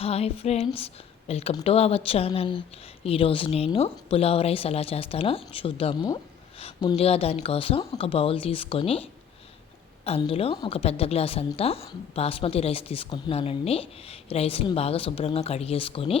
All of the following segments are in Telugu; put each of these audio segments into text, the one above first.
Hi friends welcome to our channel. ఈరోజు నేను పులావ్ రైస్ ఎలా చేస్తానో చూద్దాము. ముందుగా దానికోసం ఒక బౌల్ తీసుకొని అందులో ఒక పెద్ద గ్లాస్ అంతా బాస్మతి రైస్ తీసుకుంటున్నానండి. రైస్ని బాగా శుభ్రంగా కడిగేసుకొని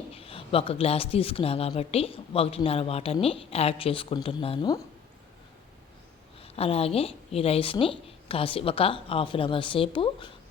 ఒక గ్లాస్ తీసుకున్నా కాబట్టి ఒకటిన్నర వాటర్ని యాడ్ చేసుకుంటున్నాను. అలాగే ఈ రైస్ని కాసి ఒక హాఫ్ అన్ అవర్ సేపు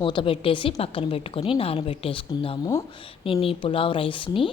మూత పెట్టేసి పక్కన పెట్టుకొని నానబెట్టేసుకుందాము. నేను ఈ పులావ్ రైస్ని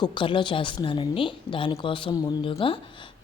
కుక్కర్లో చేస్తున్నానండి. దానికోసం ముందుగా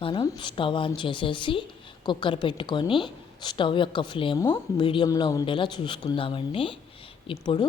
మనం స్టవ్ ఆన్ చేసేసి కుక్కర్ పెట్టుకొని స్టవ్ యొక్క ఫ్లేము మీడియంలో ఉండేలా చూసుకుందామండి. ఇప్పుడు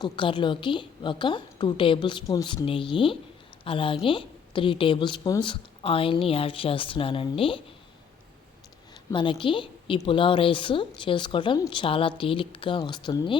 కుక్కర్లోకి ఒక టూ టేబుల్ స్పూన్స్ నెయ్యి అలాగే త్రీ టేబుల్ స్పూన్స్ ఆయిల్ని యాడ్ చేస్తున్నానండి. మనకి ఈ పులావ్ రైస్ చేసుకోవడం చాలా తేలికగా వస్తుంది.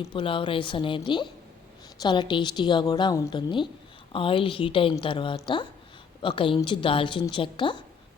ఈ పులావ్ రైస్ అనేది చాలా టేస్టీగా కూడా ఉంటుంది. ఆయిల్ హీట్ అయిన తర్వాత ఒక ఇంచు దాల్చిన చెక్క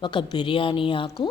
ఒక బిర్యానీ ఆకు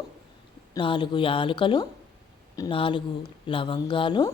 నాలుగు యాలకులు నాలుగు లవంగాలు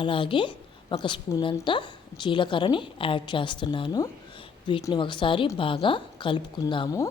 అలాగే ఒక స్పూన్ అంతా జీలకర్రని యాడ్ చేస్తున్నాను. వీటిని ఒకసారి బాగా కలుపుకుందాము.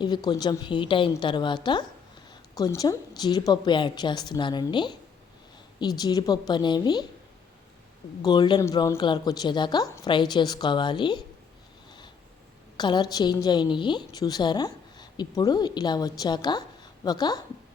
ఇవి కొంచెం హీట్ అయిన తర్వాత కొంచెం జీడిపప్పు యాడ్ చేస్తున్నానండి. ఈ జీడిపప్పు అనేవి గోల్డెన్ బ్రౌన్ కలర్కి వచ్చేదాకా ఫ్రై చేసుకోవాలి. కలర్ చేంజ్ అయినవి చూసారా? ఇప్పుడు ఇలా వచ్చాక ఒక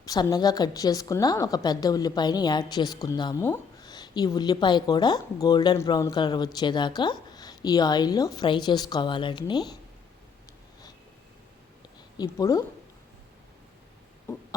సన్నగా కట్ చేసుకున్న ఒక పెద్ద ఉల్లిపాయని యాడ్ చేసుకుందాము. ఈ ఉల్లిపాయ కూడా గోల్డెన్ బ్రౌన్ కలర్ వచ్చేదాకా ఈ ఆయిల్లో ఫ్రై చేసుకోవాలండి. ఇప్పుడు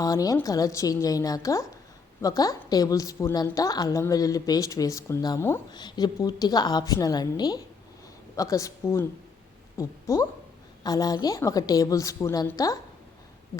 ఆనియన్ కలర్ చేంజ్ అయినాక ఒక టేబుల్ స్పూన్ అంతా అల్లం వెల్లుల్లి పేస్ట్ వేసుకుందాము. ఇది పూర్తిగా ఆప్షనల్ అండి. ఒక స్పూన్ ఉప్పు అలాగే ఒక టేబుల్ స్పూన్ అంతా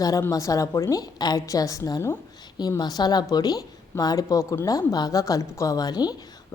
గరం మసాలా పొడిని యాడ్ చేస్తున్నాను. ఈ మసాలా పొడి మాడిపోకుండా బాగా కలుపుకోవాలి.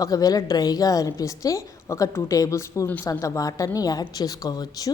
ఒకవేళ డ్రైగా అనిపిస్తే ఒక టూ టేబుల్ స్పూన్స్ అంత వాటర్ని యాడ్ చేసుకోవచ్చు.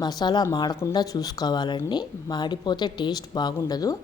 మసాలా మాడకుండా చూసుకోవాలండి. మాడిపోతే టేస్ట్ బాగుండదు.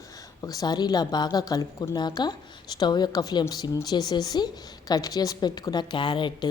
ఒకసారి ఇలా బాగా కలుపుకున్నాక స్టవ్ యొక్క ఫ్లేమ్ సిమ్ చేసేసి కట్ చేసి పెట్టుకున్న క్యారెట్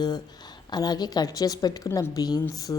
అలాగే కట్ చేసి పెట్టుకున్న బీన్స్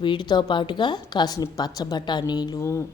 వీటితో పాటుగా కాసిన పచ్చబటానీలు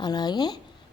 అలాగే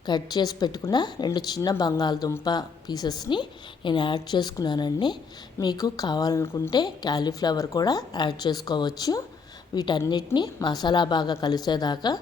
కట్ చేసి పెట్టుకున్న రెండు చిన్న బంగాళదుంప పీసెస్ని నేను యాడ్ చేసుకున్నానండి. మీకు కావాలనుకుంటే క్యాలీఫ్లవర్ కూడా యాడ్ చేసుకోవచ్చు. వీటన్నిటిని మసాలా బాగా కలిసేదాకా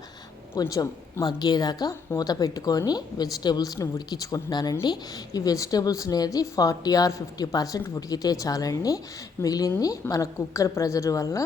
కొంచెం మగ్గేదాకా మూత పెట్టుకొని వెజిటేబుల్స్ని ఉడికించుకుంటున్నానండి. ఈ వెజిటేబుల్స్ అనేది ఫార్టీ ఆర్ ఫిఫ్టీ పర్సెంట్ ఉడికితే చాలండి. మిగిలింది మన కుక్కర్ ప్రెజర్ వల్ల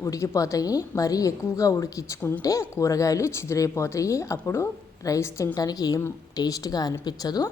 ఉడికిపోతాయి. మరీ ఎక్కువగా ఉడికించుకుంటే కూరగాయలు చిదిరైపోతాయి. అప్పుడు రైస్ తినడానికి ఏం టేస్ట్గా అనిపించదు.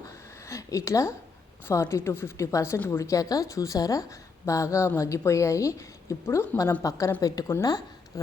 ఇట్లా ఫార్టీ టు ఫిఫ్టీ పర్సెంట్ ఉడికాక చూసారా? బాగా మగ్గిపోయాయి. ఇప్పుడు మనం పక్కన పెట్టుకున్న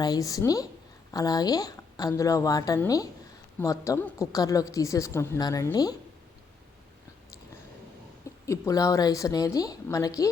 రైస్ని అలాగే అందులో వాటర్ని మొత్తం కుక్కర్లోకి తీసేసుకుంటున్నానండి. ఈ పులావ్ రైస్ అనేది మనకి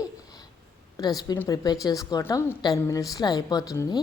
రెసిపీని ప్రిపేర్ చేసుకోవటం టెన్ మినిట్స్లో అయిపోతుంది.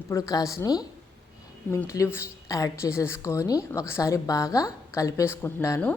ఇప్పుడు కాసిని మింట్ లీవ్స్ యాడ్ చేసేసుకొని ఒకసారి బాగా కలిపేసుకుంటున్నాను.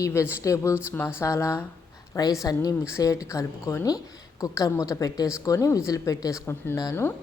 ఈ వెజిటేబుల్స్ మసాలా రైస్ అన్నీ మిక్స్ అయ్యేట్టు కలుపుకొని కుక్కర్ మూత పెట్టేసుకొని విజిల్ పెట్టేసుకుంటున్నాను.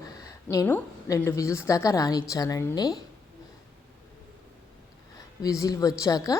నేను రెండు విజిల్స్ దాకా రానిచ్చానండి. విజిల్ వచ్చాక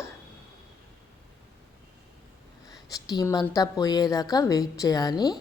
స్టీమ్ అంతా పోయేదాకా వెయిట్ చేయాలి.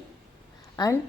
అండ్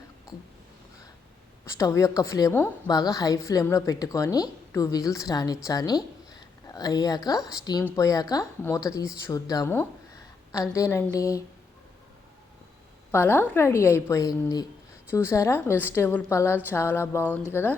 స్టవ్ యొక్క ఫ్లేము బాగా హై ఫ్లేమ్లో పెట్టుకొని టూ విజిల్స్ రానిచ్చాలి. అయ్యాక స్టీమ్ పోయాక మూత తీసి చూద్దాము. అంతేనండి. పలావ్ రెడీ అయిపోయింది. చూసారా? వెజిటేబుల్ పలావ్ చాలా బాగుంది కదా?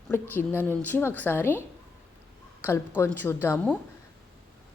ఇప్పుడు కింద నుంచి ఒకసారి కలుపుకొని చూద్దాము.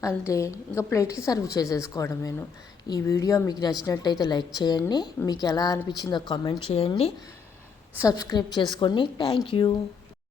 అంతే. ఇంకా ప్లేట్కి సర్వ్ చేసేసుకోవడం నేను ఈ వీడియో మీకు నచ్చినట్టయితే లైక్ చేయండి. మీకు ఎలా అనిపించిందో కామెంట్ చేయండి. సబ్స్క్రైబ్ చేసుకోండి. Thank you.